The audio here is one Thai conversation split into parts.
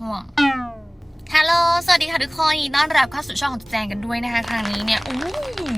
ห่วงฮัลโหล สวัสดีค่ะทุกคนยินดีต้อนรับเข้าสู่ช่องของจุ๊แจงกันด้วยนะคะครั้งนี้เนี่ยอู้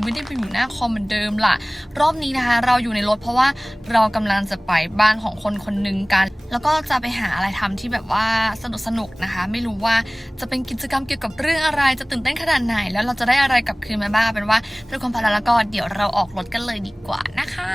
ไม่ได้ไปอยู่หน้าคอมเหมือนเดิมล่ะ รอบนี้นะคะ เราอยู่ในรถเพราะว่าเรากำลังจะไปบ้านของคนคนหนึ่งกัน แล้วก็จะไปหาอะไรทำที่แบบว่าสนุกสนุกๆนะคะ ไม่รู้ว่าจะเป็นกิจกรรมเกี่ยวกับเรื่องอะไร จะตื่นเต้นขนาดไหน แล้วเราจะได้อะไรกลับคืนมาบ้างเป็นว่าทุกคนพร้อมแล้วก็เดี๋ยวเราออกรถกันเลยดีกว่านะคะ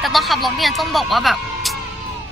แต่ตอนขับรถเนี่ยต้องบอกว่าแบบ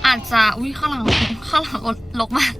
อาจจะอุ้ยข้างหลังข้างหลังรถลกมาก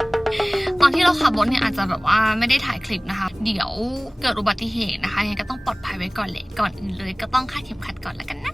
อนที่เราขับรถเนี่ยอาจจะแบบว่าไม่ได้ถ่ายคลิปนะคะ เดี๋ยวเกิดอุบัติเหตุนะคะยังไงก็ต้องปลอดภัยไว้ก่อนเลยก่อนอื่นเลยก็ต้องคาดเข็มขัดก่อนแล้วกันนะ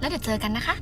แล้วเดี๋ยวเจอกันนะคะ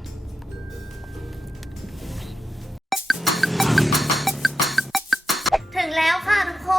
ถึงแล้วค่ะทุกค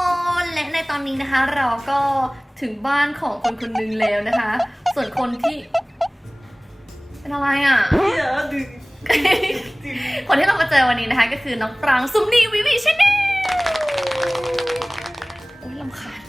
นและในตอนนี้นะคะ เราก็ถึงบ้านของคนคนหนึ่งแล้วนะคะ ส่วนคนที่ เป็นอะไรอะ เยอะดึงคนที่เรามาเจอวันนี้นะคะ ก็คือน้องปรางซุมนีวิวิชแนลโอ้ย ลำคาญ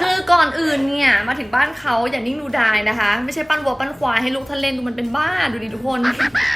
คือก่อนอื่นเนี่ยมาถึงบ้านเขาอย่านิ่งดูดายนะคะ ไม่ใช่ปั้นวัวปั้นควายให้ลูกท่านเล่นดูมันเป็นบ้าดูดิทุกคน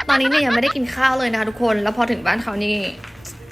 ตอนนี้เนี่ยยังไม่ได้กินข้าวเลยนะคะทุกคนแล้วพอถึงบ้านเขานี่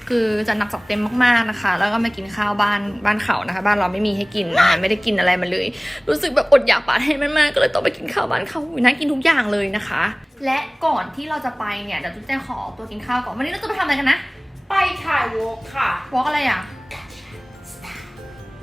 คือจะหนักจัดเต็มมากๆนะคะ แล้วก็มากินข้าวบ้านบ้านเขานะคะ บ้านเราไม่มีให้กินนะคะไม่ได้กินอะไรมาเลย รู้สึกแบบอดอยากปาดให้มากๆก็เลยต้องไปกินข้าวบ้านเขาอุ๊ยน่ากินทุกอย่างเลยนะคะ และก่อนที่เราจะไปเนี่ยเดี๋ยวจุ๊บแจ้งขอตัวกินข้าวก่อนวันนี้เราจะไปทำอะไรกันนะ ไปถ่ายวอล์กค่ะวอล์กอะไรอะ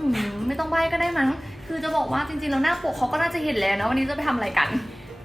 อืมไม่ต้องใบก็ได้มั้ง คือจะบอกว่าจริงๆแล้วหน้าปกเขาก็น่าจะเห็นแล้วนะวันนี้จะไปทำอะไรกัน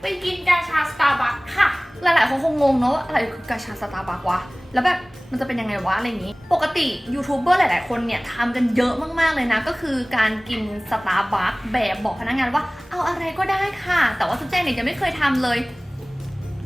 ไปกินกาชาสตาร์บัคค่ะ หลายๆคนคงงงเนอะว่าอะไรคือกาชาสตาร์บัควะ แล้วแบบมันจะเป็นยังไงวะอะไรอย่างนี้ ปกติยูทูบเบอร์หลายๆคนเนี่ยทำกันเยอะมากๆเลยนะ ก็คือการกินสตาร์บัคแบบบอกพนักงานว่าเอาอะไรก็ได้ค่ะ แต่ว่าจุ๊บแจ้งเนี่ยยังไม่เคยทำเลย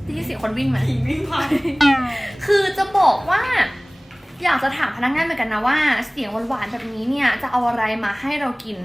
ได้ยินเสียงคนวิ่งไหม ผีวิ่งผ่านคือจะบอกว่า อยากจะถามพนักงานเหมือนกันนะว่า เสียงหวานๆแบบนี้เนี่ยจะเอาอะไรมาให้เรากิน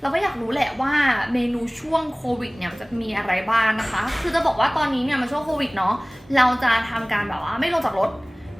เราก็อยากรู้แหละว่าเมนูช่วงโควิดเนี่ยมันจะมีอะไรบ้างนะคะ คือจะบอกว่าตอนนี้เนี่ยมันช่วงโควิดเนาะเราจะทำการแบบว่าไม่ลงจากรถ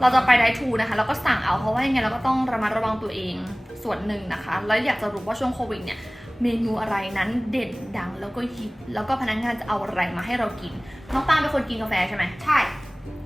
เราจะไปไดทูนะคะแล้วก็สั่งเอาเพราะว่ายังไงเราก็ต้องระมัดระวังตัวเองส่วนหนึ่งนะคะ แล้วอยากจะรู้ว่าช่วงโควิดเนี่ยเมนูอะไรนั้นเด่นดังแล้วก็ฮิตแล้วก็พนักงานจะเอาอะไรมาให้เรากินน้องปางเป็นคนกินกาแฟใช่ไหมใช่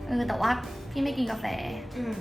เออแต่ว่าพี่ไม่กินกาแฟ อืม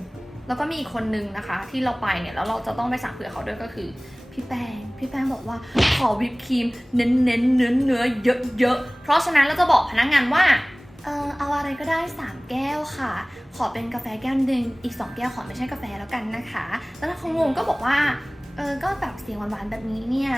แล้วก็มีอีกคนนึงนะคะ ที่เราไปเนี่ยแล้วเราจะต้องไปสั่งเผื่อเขาด้วยก็คือ พี่แป้งพี่แป้งบอกว่าขอวิปครีมเน้นเน้นๆเนื้อเนื้อเยอะเยอะๆเพราะฉะนั้นเราจะบอกพนักงานว่าเออเอาอะไรก็ได้ 3 แก้วค่ะ ขอเป็นกาแฟแก้วหนึ่งอีก 2 แก้วขอไม่ใช่กาแฟแล้วกันนะคะ แล้วถ้าเขางงก็บอกว่าเออก็แบบเสียงหวานๆแบบนี้เนี่ย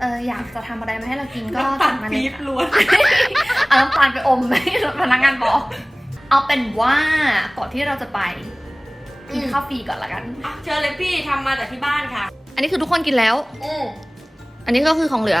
เอออยากจะทำอะไรมาให้เรากินก็น้ำตาสั่ลงมาเลปี๊ยบค่ะล้วนเอาน้ำตาลไปอมไหมพนักงานบอก เอาเป็นว่าก่อนที่เราจะไป กินข้าวฟรีก่อนละกัน อะเชิญเลยพี่ทำมาจากที่บ้านค่ะอันนี้คือทุกคนกินแล้ว อืมอันนี้ก็คือของเหลือ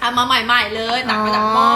ทำมาใหม่ๆเลยตักมาจากหม้อ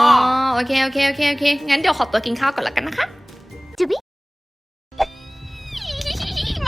โอเคโอเคโอเคโอเคงั้นเดี๋ยวขอตัวกินข้าวก่อนละกันนะคะจุบิ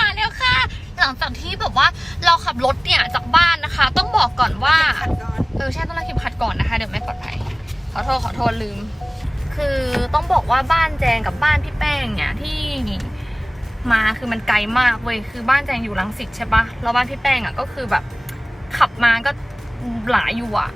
มาแล้วค่ะ หลังจากที่แบบว่าเราขับรถเนี่ยจากบ้านนะคะ ต้องบอกก่อนว่าขัดก่อนเออใช่ต้องรักเข็มขัดก่อนนะคะเดี๋ยวไม่ปลอดภัยขอโทษขอโทษลืม คือต้องบอกว่าบ้านแจงกับบ้านพี่แป้งเนี่ยที่ มาคือมันไกลมากเว้ยคือบ้านแจงอยู่ลังสิตใช่ปะแล้วบ้านพี่แป้งอะก็คือแบบ ขับมาก็หลายอยู่อะ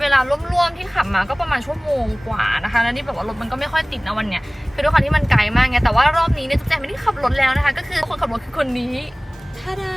เวลาร่วมๆที่ขับมาก็ประมาณชั่วโมงกว่านะคะ แล้วนี่แบบว่ารถมันก็ไม่ค่อยติดนะวันเนี้ยคือด้วยความที่มันไกลมากไงแต่ว่ารอบนี้เนี่ยจุ๊บแจงไม่ได้ขับรถแล้วนะคะ ก็คือคนขับรถคือคนนี้ทาดา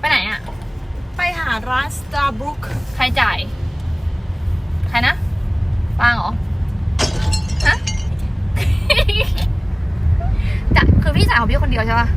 ไปไหนอะไปหาร้านสตาร์บุคใครจ่ายใครนะปางเหรอ ฮะ จะคือ พี่จ่ายของพี่คนเดียวใช่ปะ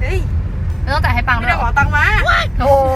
เฮ้ยไม่ต้องจ่ายให้ปังไม่ด้วได้ยเหขรออตังค์มาโอ้โห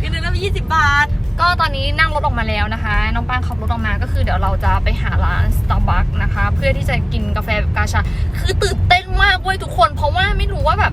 กินเดือนละยี่สิบบาท ก็ตอนนี้นั่งรถออกมาแล้วนะคะ น้องปังขับรถออกมาก็คือเดี๋ยวเราจะไปหาร้าน Starbucks นะคะ เพื่อที่จะกินกาแฟแบบกาชา คือตื่นเต้นมากเว้ยทุกคน เพราะว่าไม่รู้ว่าแบบ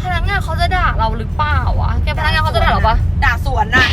พนักงานเขาจะด่าเราหรือเปล่าวะแกพนักงานเขาจะด่าเราปะ ด่าสวนน่ะ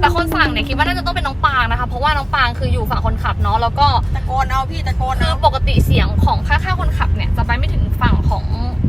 แต่คนสั่งเนี่ยคิดว่าน่าจะต้องเป็นน้องปางนะคะ เพราะว่าน้องปางคืออยู่ฝั่งคนขับเนาะแล้วก็ตะโกนเอาพี่ตะโกนคือเอาปกติเสียงของค่าค่าคนขับเนี่ยจะไปไม่ถึงฝั่งของ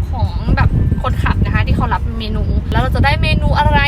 ของแบบคนขับนะคะ ที่เขารับเมนู แล้วเราจะได้เมนูอะไร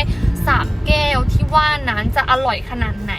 สามแก้วที่ว่านั้นจะอร่อยขนาดไหน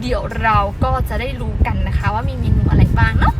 เดี๋ยวเราก็จะได้รู้กันนะคะ ว่ามีเมนูอะไรบ้างเนาะ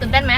ตื่นเต้นไหม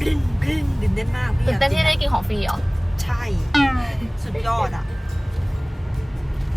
กริ้นกริ้นตื่นเต้นมากพี่ตื่นเต้นที่ได้กินของฟรีเหรอ ใช่ สุดยอดอะ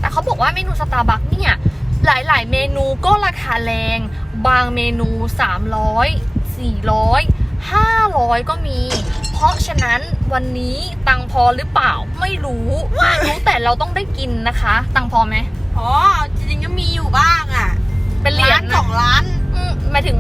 แต่เขาบอกว่าเมนูสตาร์บัคเนี่ยหลาย ๆ เมนูก็ราคาแรง บางเมนู 300 400 500 ก็มี เพราะฉะนั้นวันนี้ตังค์พอหรือเปล่าไม่รู้รู้แต่เราต้องได้กินนะคะ ตังค์พอไหมอ๋อจริงๆก็มีอยู่บ้างอะ เป็นเหรียล้าญนนะสองล้านอืมหมายถึง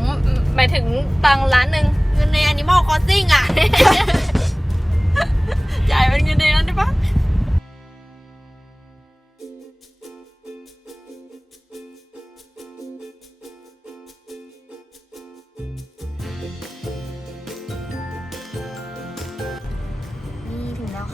หมายถึงตังค์ล้านหนึ่งเงินใน Animal Crossing อะจ่ายเป็นเงินในนั้นได้ปะ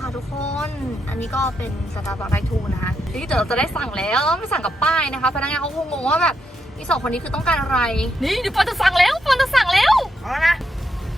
ค่ะทุกคน อันนี้ก็เป็นสตาร์บัคไ t ทูนะคะที่เดี๋ยวเราจะได้สั่งแล้วไม่สั่งกับป้ายนะคะ พนักงานเขาคงงงว่าแบบอีสองคนนี้คือต้องการอะไร นี่เดี๋ยวปอนจะสั่งแล้วปอนจะสั่งแล้วเอาละนะ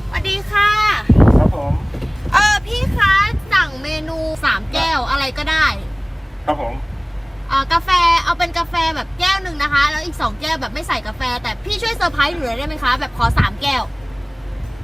สวัสดีค่ะ ครับผม เออพี่คะสั่งเมนูสามแก้วอะไรก็ได้ ครับผมเอ่อกาแฟเอาเป็นกาแฟแบบแก้วหนึ่งนะคะ แล้วอีกสองแก้วแบบไม่ใส่กาแฟ แต่พี่ช่วยเซอร์ไพรส์หนูหน่อยได้ไหมคะ แบบขอสามแก้ว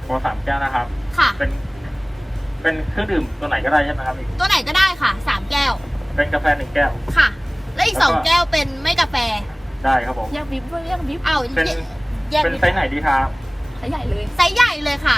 โคสามแก้วนะครับ ค่ะ เป็น เป็นเครื่องดื่มตัวไหนก็ได้ใช่ไหมครับอีกตัวไหนก็ได้ค่ะสามแก้ว เป็นกาแฟหนึ่งแก้ว ค่ะ และอีกสองแก้วเป็นไม่กาแฟได้ครับผมแยกวิบด้วยแยกวิบเอาเป็นแยกเป็นไซส์ไหนดีครับใช้ใหญ่เลยไซส์ใหญ่เลยค่ะ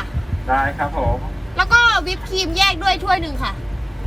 ได้ครับผม แล้วก็วิปครีมแยกด้วยถ้วยหนึ่งค่ะ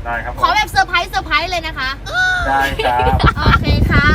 ได้ครับผขอมแบบเซอร์ไพรส์เซอร์ไพรส์เลยนะคะ ได้ครับ โอเคค่ะ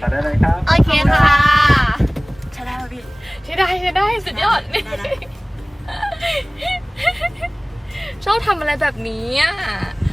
ตัดได้เลยครับ โอเคค่ะใช่ได้ไหมพี่ใช้ได้ใช้ได้สุดยอดได้นะ ชอบทำอะไรแบบนี้อะ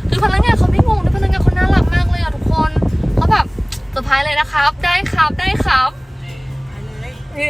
คือพนักงานเขาไม่งงด้วยพนักงานเขาน่ารักมากเลยอะทุกคนเขาแบบเซอร์ไพรส์เลยนะครับ ได้ครับได้ครับเอ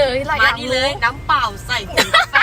อหลายอมาย่างดีเลยน้ำเปล่าใส่ถุงกาแฟ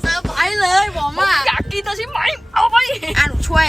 เซอร์ไพรส์เลยผมอะอยากกินตัวใช่ไหมเอาไปอะหนูช่วย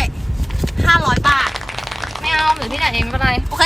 500 บาท ไม่เอาหรือพี่จ่ายเองไม่เป็นไรโอเค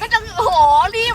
มันจะโอ้โหรีบ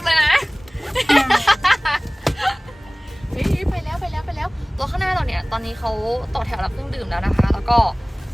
อนนี้เขาต่อแถวรับเครื่องดื่มแล้วนะคะ แล้วก็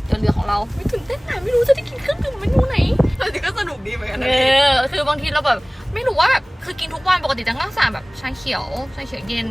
เดี๋ยวเรือของเราไม่ตื่นเต้นไหนะไม่รู้จะได้กินเครื่องดื่มเมนูไหนอันนี้ก็สนุกดีเหมือนกันเออคือบางทีเราแบบไม่รู้ว่าแบบคือกินทุกวันปกติจะนั่งสั่งแบบชาเขียวชาเขียวเย็น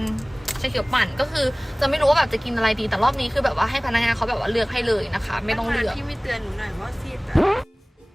ชาเขียวปั่นก็คือจะไม่รู้ว่าแบบจะกินอะไรดีแต่รอบนี้คือแบบว่าให้พนักงานเขาแบบว่าเลือกให้เลยนะคะ ไม่ต้องเลือก พี่ไม่เตือนหนูหน่อยว่าซีด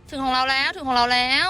ถึงของเราแล้วถึงของเราแล้ว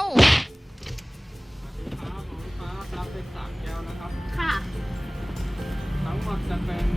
รับเป็นสามแก้วนะครับค่ะ ทั้งหมดจะเป็นร้อยสิ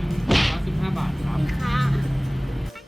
บห้าบาทครับค่ะ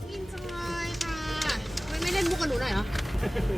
กินจังเลยค่ะไม่ไม่เล่นมุกกับหนูหน่อยเหรอ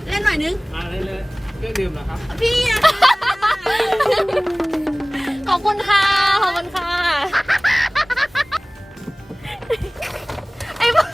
เล่นหน่อยนึงมาเลยเลยเครื่องดื่มเหรอครับ พี่อะขอบคุณค่ะ ขอบคุณค่ะ ไอ้บ้า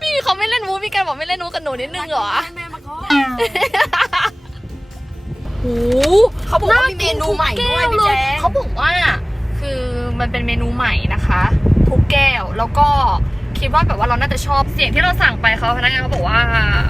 พี่เขาไม่เล่นมูฟพี่กันบอกไม่เล่นมูฟกับหนูนิดนึงเหรอแม่มาก่อนโอ้เขาบอกว่ามีเมนูใหม่ด้วยพี่แจ๊คเขาบอกว่า คือมันเป็นเมนูใหม่นะคะ ทุกแก้ว แล้วก็คิดว่าแบบว่าเราน่าจะชอบเสียงที่เราสั่งไปเขาพนักงานเขาบอกว่า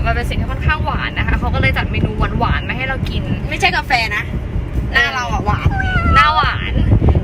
มันเป็นเสียงที่ค่อนข้างหวานนะคะเขาก็เลยจัดเมนูหวานๆมาให้เรากิน ไม่ใช่กาแฟนะหน้าเราอะหวานหน้าหวาน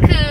คือ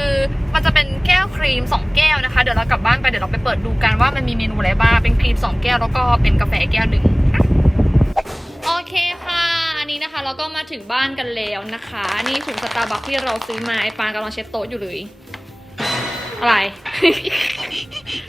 มันจะเป็นแก้วครีม 2 แก้วนะคะ เดี๋ยวเรากลับบ้านไปเดี๋ยวเราไปเปิดดูกันว่ามันมีเมนูอะไรบ้างเป็นครีม 2 แก้วแล้วก็เป็นกาแฟแก้วหนึ่งโอเคค่ะอันนี้นะคะเราก็มาถึงบ้านกันแล้วนะคะ นี่ถุงสตาร์บัคที่เราซื้อมาไอปางกำลังเช็ดโต๊ะอยู่เลย อะไร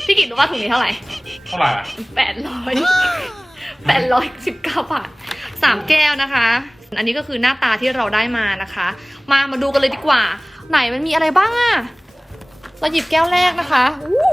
พี่กิตรู้ว่าถุงนี้เท่าไหร่เท่าไหร่อะแปดร้อยแปดร้อยสิบเก้าบาทสามแก้วนะคะ อันนี้ก็คือหน้าตาที่เราได้มานะคะ มามาดูกันเลยดีกว่า ไหนมันมีอะไรบ้างอะเราหยิบแก้วแรกนะคะอู้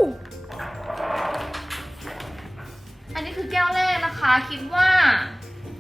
อันนี้คือแก้วแรกนะคะ คิดว่า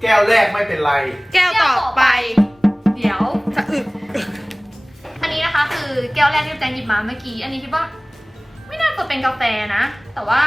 แก้วแรกไม่เป็นไร แก้วต่อไป เดี๋ยวจะอึอั นนี้นะคะ คือแก้วแรกที่แจงหยิบมาเมื่อกี้ อันนี้คิดว่าไม่น่าจะเป็นกาแฟนะ แต่ว่า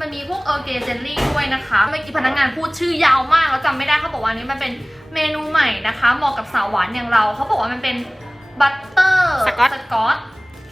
มันมีพวกเออร์เกเจลลี่ด้วยนะคะ เมื่อกี้พนักงานพูดชื่อยาวมากแล้วจำไม่ได้เขาบอกว่าอันนี้มันเป็นเมนูใหม่นะคะ เหมาะกับสาวหวานอย่างเรา เขาบอกว่ามันเป็นบัตเตอร์สก๊อตสกอต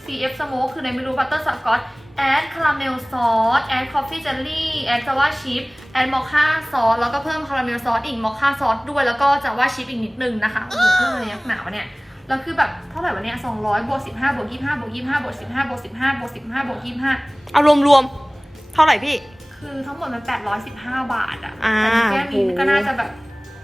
CF Smoke คือในเมนูบัตเตอร์สกอตแอดคาราเมลซอสแอดคอฟฟี่เจลลี่แอดจาวาชิพแอดมอคค่าซอสแล้วก็เพิ่มคาราเมลซอสอีกมอคค่าซอสด้วยแล้วก็จาวาชิพอีกนิดนึงนะคะโอ้โหเพิ่มอะไรนักหนาวะเนี่ย แล้วคือแบบเท่าไหร่วะเนี่ย200บวก15บวก25บวก25บวก15บวก15บวก15บวก25เอารวมๆ เท่าไหร่พี่ คือทั้งหมดมัน815บาทอะอ่าแต่แก้วนี้โหก็น่าจะแบบ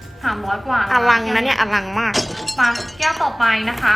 300กว่าอลังนะเนี่ยอลังมากมาแก้วต่อไปนะคะ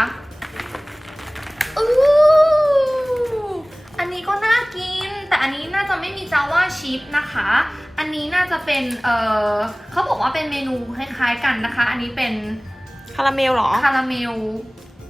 อู้อันนี้ก็น่ากิน แต่อันนี้น่าจะไม่มีจาว่าชิปนะคะ อันนี้น่าจะเป็นเออเขาบอกว่าเป็นเมนูคล้ายๆกันนะคะ อันนี้เป็นคาราเมลเหรอ คาราเมล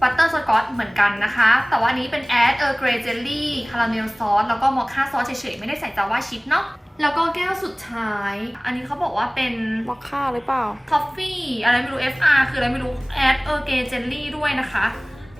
บัตเตอร์สกอตเหมือนกันนะคะ แต่ว่าอันนี้เป็นแอดเออร์เกรเจลลี่คาราเมลซอสแล้วก็มอคค่าซอสเฉยๆ ไม่ได้ใส่จาวาชิปเนาะแล้วก็แก้วสุดท้าย อันนี้เขาบอกว่าเป็นมอคค่าหรือเปล่าทอฟฟี่อะไรไม่รู้ FR คืออะไรไม่รู้แอดเออร์เกเจลลี่ด้วยนะคะ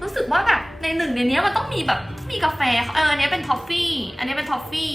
รู้สึกว่าแบบในหนึ่งในเนี้ยมันต้องมีแบบมีกาแฟเอออันนี้เป็นทอฟฟี่ อันนี้เป็นทอฟฟี่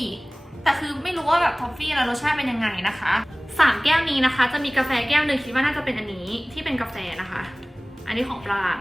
แต่คือไม่รู้ว่าแบบทอฟฟี่อะไรรสชาติเป็นยังไงนะคะ สามแก้วนี้นะคะ จะมีกาแฟแก้วหนึ่งคิดว่าน่าจะเป็นอันนี้ที่เป็นกาแฟนะคะ อันนี้ของปราง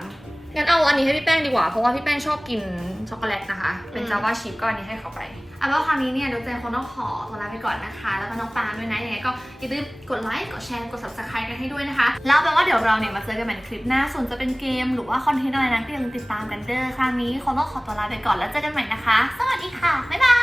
งั้นเอาอันนี้ให้พี่แป้งดีกว่า เพราะว่าพี่แป้งชอบกินช็อกโกแลตนะคะ เป็นอืมจาวาชิพก็อันนี้ให้เขาไปเอาเป็นว่าครั้งนี้เนี่ยเดี๋ยวเจนคงต้องขอตัวลาไปก่อนนะคะ แล้วก็น้องปาล์มด้วยนะ ยังไงก็อย่าลืมกดไลค์ กดแชร์ กด subscribe กันให้ด้วยนะคะ แล้วแปลว่าเดี๋ยวเราเนี่ยมาเจอกันใหม่ในคลิปหน้า ส่วนจะเป็นเกม หรือว่าคอนเทนต์อะไรนั้นก็อย่าลืมติดตามกันเด้อ ครั้งนี้คงต้องขอตัวลาไปก่อนแล้วเจอกันใหม่นะคะ สวัสดีค่ะ บ๊ายบา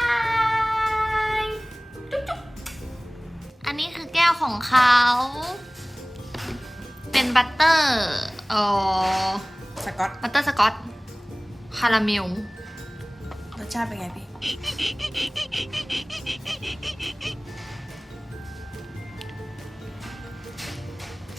ย ของเขา เป็นบัตเตอร์เอ่อสกอตบัตเตอร์สกอตคาราเมลรสชาติเป็นไงพี่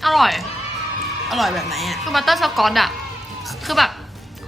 อร่อย อร่อยแบบไหนอะ คือบัตเตอร์สกอตอะคือแบบ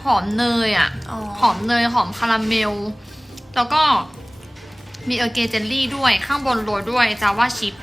หอมเนยอะอ๋อ หอมเนยหอมคาราเมล แล้วก็มีเออร์เกเจลลี่ด้วยข้างบนโรยด้วยจาวาชิป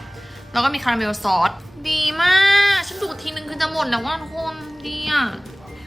แล้วก็มีคาราเมลซอส ดีมาก ฉันดูดทีนึงคือจะหมดแล้วว่าทุกคนดีอะ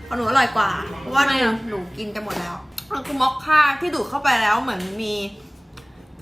ของหนูอร่อยกว่า เพราะว่าทำไมหนูอะหนูกินกันหมดแล้วมันคือมอคค่าที่ดูดเข้าไปแล้วเหมือนมี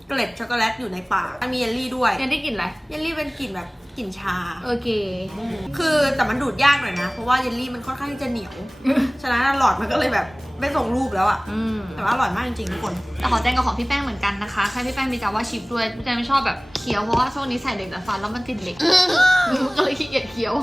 เกล็ดช็อกโกแลตอยู่ในปากมันมีเยลลี่ด้วยยังได้กลิ่นอะไร เยลลี่เป็นกลิ่นแบบ กลิ่นชาเออเกคือแต่มันดูดยากหน่อยนะ เพราะว่าเยลลี่มันค่อนข้างที่จะเหนียว ฉะนั้นหลอดมันก็เลยแบบไม่ส่งรูปแล้วอะอืม แต่ว่าอร่อยมากจริงๆทุกคน แต่ขอแจ้งกับของพี่แป้งเหมือนกันนะคะใครพี่แป้งมีจาวาชิปด้วยพี่แป้งไม่ชอบแบบเคี้ยวเพราะว่าช่วงนี้ใส่เหล็กแต่ฟันแล้วมันติดเหล็ก ก็เลยขี้เกียจเคี้ยว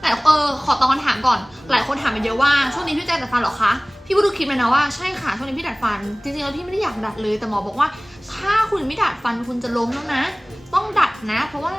แต่เออขอตอบคำถามก่อน หลายคนถามมาเยอะว่าช่วงนี้พี่แจ้งดัดฟันเหรอคะ พี่พูดดูคลิปเลยนะว่าใช่ค่ะช่วงนี้พี่ดัดฟัน จริงๆแล้วพี่ไม่ได้อยากดัดเลยแต่หมอบอกว่า ถ้าคุณไม่ดัดฟันคุณจะล้มแล้วนะ ต้องดัดนะ เพราะว่า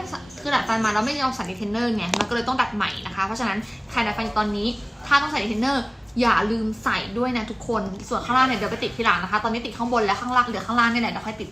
คือดัดฟันมาแล้วไม่ยอมใส่ดีเทนเนอร์ไงมันก็เลยต้องดัดใหม่นะคะ เพราะฉะนั้นใครดัดฟันอยู่ตอนนี้ ถ้าต้องใส่ดีเทนเนอร์อย่าลืมใส่ด้วยนะทุกคน ส่วนข้างล่างเนี่ยเดี๋ยวไปติดทีหลังนะคะ ตอนนี้ติดข้างบนแล้วข้างล่างเหลือข้างล่างนี่แหละเดี๋ยวค่อยติด